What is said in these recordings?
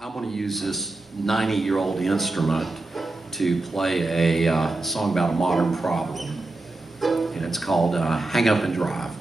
I'm going to use this 90 year old instrument to play a uh, song about a modern problem. And it's called uh, Hang Up and Drive.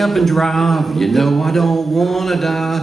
Hang up and drive, you know I don't wanna die.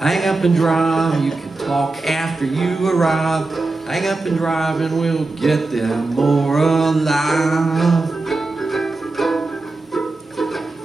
Hang up and drive, you can talk after you arrive. Hang up and drive and we'll get there more alive.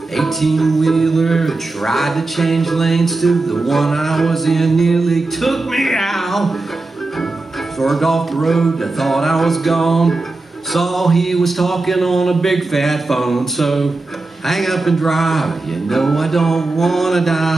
18 wheeler tried to change lanes to the one I was in, nearly took me out. Swerved off the road, I thought I was gone. Saw he was talking on a big fat phone, so Hang up and drive, you know I don't wanna die.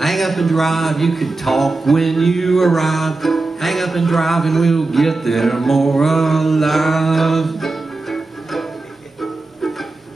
Hang up and drive, you can talk when you arrive. Hang up and drive and we'll get there more alive.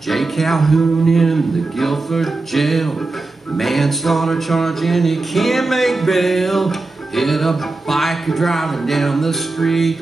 Jay Calhoun in the Guilford jail. Manslaughter charge and he can't make bail. Hit a biker driving down the street.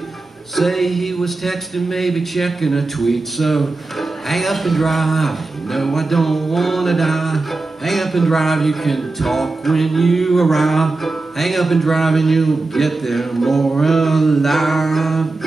Say he was texting, maybe checking a tweet. So hang up and drive. Know I don't wanna die. Hang up and drive. You can talk when you arrive. Hang up and drive and you'll get there more alive.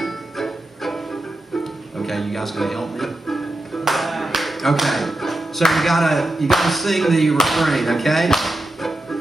Okay, you guys gonna help me? Okay, so you gotta you gotta sing the refrain. Okay.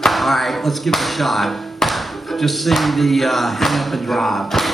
All right, let's give it a shot. Just sing the uh, hang up and drive.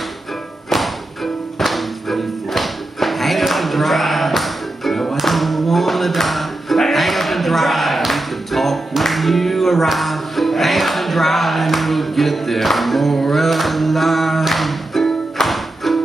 Hang and drive and you'll get there more alive.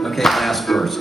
Okay, last verse.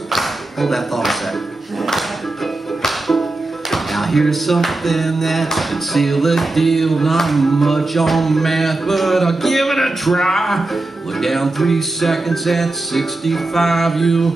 Hold that thought a second. Now here's something that should seal the deal. Not much on math, but I'll give it a try. Look down three seconds at 65. You'll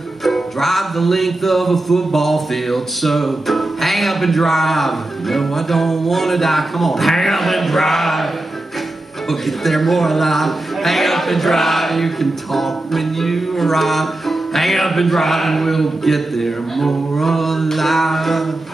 drive the length of a football field. So hang up and drive. No, I don't want to die. Come on, hang up and drive. We'll get there more alive. Hang up and drive. You can talk when you arrive. Hang up and drive, and we'll get there more alive.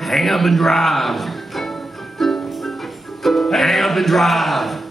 Hang up and drive. Hang up and drive.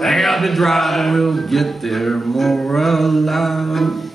Hang up and drive, and we'll get there more alive.